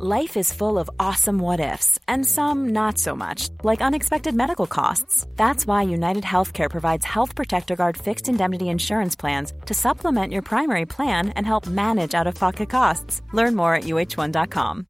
Life is full of awesome what ifs, and some not so much, like unexpected medical costs. That's why United Healthcare provides Health Protector Guard fixed indemnity insurance plans to supplement your primary plan and help manage out of pocket costs. Learn more at uh1.com.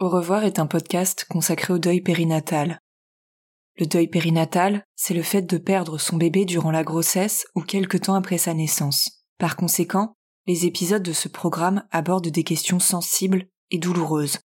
Au revoir est un podcast consacré au deuil périnatal. Le deuil périnatal, c'est le fait de perdre son bébé durant la grossesse ou quelque temps après sa naissance. Par conséquent, les épisodes de ce programme abordent des questions sensibles et douloureuses.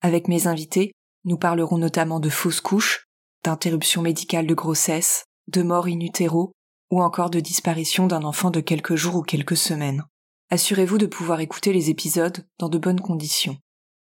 Avec mes invités, nous parlerons notamment de fausses couches, d'interruption médicale de grossesse, de mort in utero ou encore de disparition d'un enfant de quelques jours ou quelques semaines. Assurez-vous de pouvoir écouter les épisodes dans de bonnes conditions.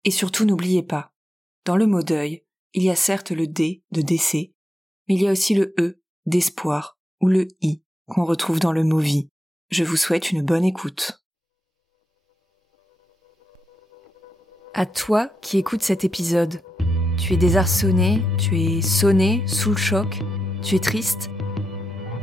Et surtout n'oubliez pas, dans le mot deuil, il y a certes le D de décès, mais il y a aussi le E d'espoir ou le I qu'on retrouve dans le mot vie. Je vous souhaite une bonne écoute. À toi qui écoutes cet épisode, tu es désarçonné, tu es sonné, sous le choc, tu es triste.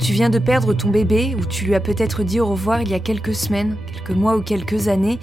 Tu viens de perdre ton bébé ou tu lui as peut-être dit au revoir il y a quelques semaines, quelques mois ou quelques années,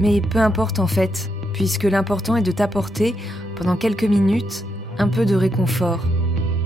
mais peu importe en fait, puisque l'important est de t'apporter, pendant quelques minutes, un peu de réconfort.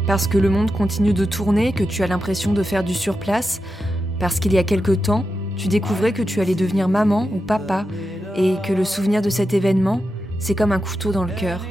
Parce que le monde continue de tourner, que tu as l'impression de faire du surplace, parce qu'il y a quelque temps, tu découvrais que tu allais devenir maman ou papa et que le souvenir de cet événement, c'est comme un couteau dans le cœur.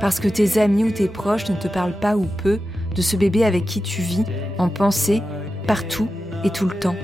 Parce que tes amis ou tes proches ne te parlent pas ou peu de ce bébé avec qui tu vis, en pensée, partout et tout le temps.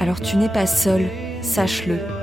Alors tu n'es pas seul, sache-le.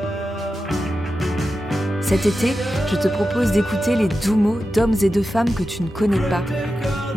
Cet été, je te propose d'écouter les doux mots d'hommes et de femmes que tu ne connais pas.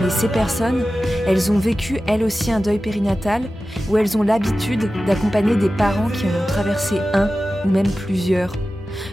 Mais ces personnes, elles ont vécu elles aussi un deuil périnatal ou elles ont l'habitude d'accompagner des parents qui en ont traversé un ou même plusieurs.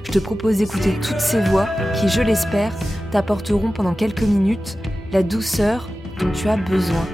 Je te propose d'écouter toutes ces voix qui, je l'espère, t'apporteront pendant quelques minutes la douceur dont tu as besoin.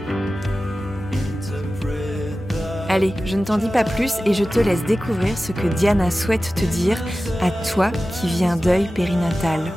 Allez, je ne t'en dis pas plus et je te laisse découvrir ce que Diana souhaite te dire à toi qui un deuil périnatal.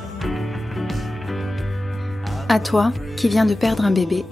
À toi qui viens de perdre un bébé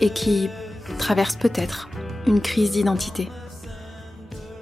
et qui traverse peut-être une crise d'identité.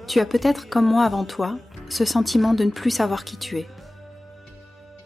Tu as peut-être, comme moi avant toi, ce sentiment de ne plus savoir qui tu es.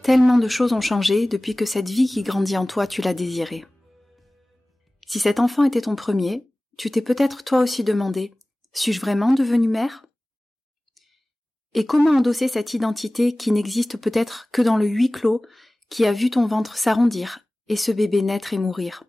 Tellement de choses ont changé depuis que cette vie qui grandit en toi, tu l'as désirée. Si cet enfant était ton premier, tu t'es peut-être toi aussi demandé suis-je vraiment devenue mère? Et comment endosser cette identité qui n'existe peut-être que dans le huis clos qui a vu ton ventre s'arrondir et ce bébé naître et mourir?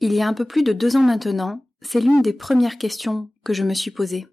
Il y a un peu plus de deux ans maintenant, c'est l'une des premières questions que je me suis posée.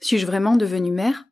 Suis-je vraiment devenue mère?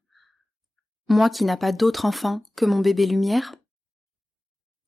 Moi qui n'a pas d'autre enfant que mon bébé lumière?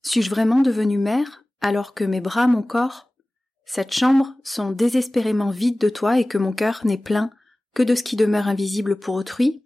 Suis-je vraiment devenue mère alors que mes bras, mon corps, cette chambre sont désespérément vides de toi et que mon cœur n'est plein que de ce qui demeure invisible pour autrui,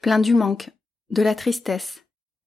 plein du manque, de la tristesse,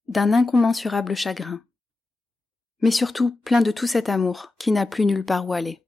d'un incommensurable chagrin, mais surtout plein de tout cet amour qui n'a plus nulle part où aller.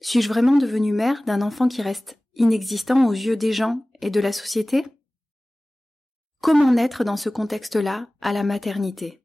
Suis-je vraiment devenue mère d'un enfant qui reste inexistant aux yeux des gens et de la société? Comment naître dans ce contexte-là à la maternité?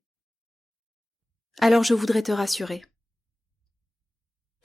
Alors je voudrais te rassurer.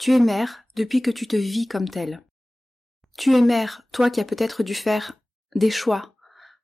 Tu es mère depuis que tu te vis comme telle. Tu es mère, toi qui as peut-être dû faire des choix,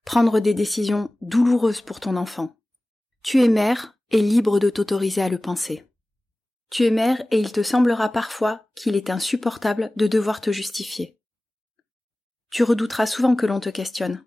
prendre des décisions douloureuses pour ton enfant. Tu es mère et libre de t'autoriser à le penser. Tu es mère et il te semblera parfois qu'il est insupportable de devoir te justifier. Tu redouteras souvent que l'on te questionne.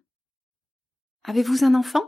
Avez-vous un enfant?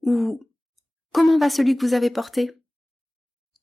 Ou comment va celui que vous avez porté?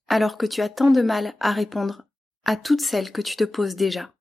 Alors que tu as tant de mal à répondre à toutes celles que tu te poses déjà.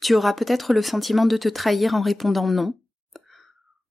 Tu auras peut-être le sentiment de te trahir en répondant non,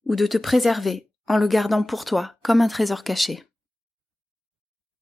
ou de te préserver en le gardant pour toi comme un trésor caché.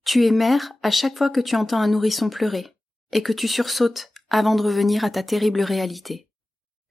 Tu es mère à chaque fois que tu entends un nourrisson pleurer, et que tu sursautes avant de revenir à ta terrible réalité.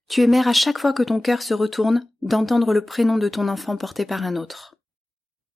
Tu es mère à chaque fois que ton cœur se retourne d'entendre le prénom de ton enfant porté par un autre.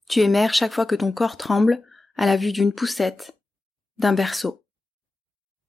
Tu es mère chaque fois que ton corps tremble à la vue d'une poussette, d'un berceau.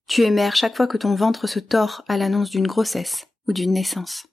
Tu es mère chaque fois que ton ventre se tord à l'annonce d'une grossesse ou d'une naissance.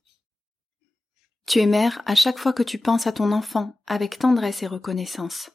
Tu es mère à chaque fois que tu penses à ton enfant avec tendresse et reconnaissance.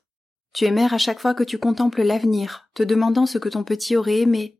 Tu es mère à chaque fois que tu contemples l'avenir, te demandant ce que ton petit aurait aimé,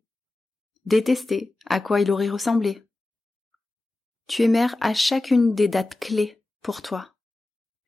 détesté, à quoi il aurait ressemblé. Tu es mère à chacune des dates clés pour toi.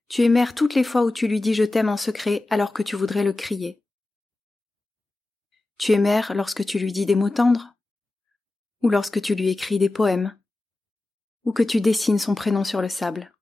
Tu es mère toutes les fois où tu lui dis je t'aime en secret alors que tu voudrais le crier. Tu es mère lorsque tu lui dis des mots tendres, ou lorsque tu lui écris des poèmes, ou que tu dessines son prénom sur le sable?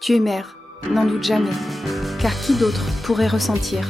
Tu es mère, n'en doute jamais, car qui d'autre pourrait ressentir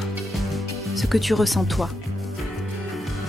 ce que tu ressens toi?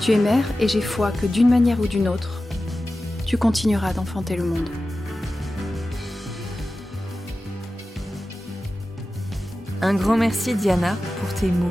Tu es mère et j'ai foi que d'une manière ou d'une autre, tu continueras d'enfanter le monde. Un grand merci Diana pour tes mots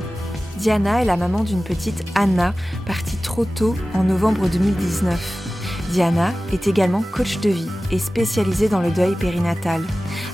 Diana est la maman d'une petite Anna, partie trop tôt en novembre 2019. Diana est également coach de vie et spécialisée dans le deuil périnatal.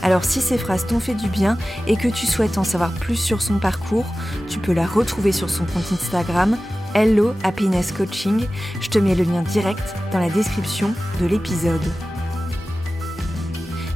Alors si ces phrases t'ont fait du bien et que tu souhaites en savoir plus sur son parcours, tu peux la retrouver sur son compte Instagram Hello Happiness Coaching. Je te mets le lien direct dans la description de l'épisode.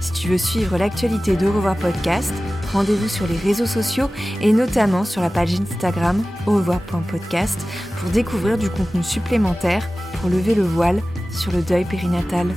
Si tu veux suivre l'actualité de Revoir Podcast, rendez-vous sur les réseaux sociaux et notamment sur la page Instagram au revoir.podcast pour découvrir du contenu supplémentaire pour lever le voile sur le deuil périnatal.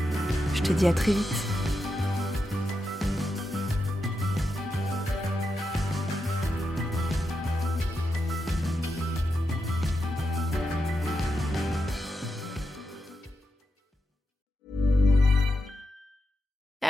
Je te dis à très vite.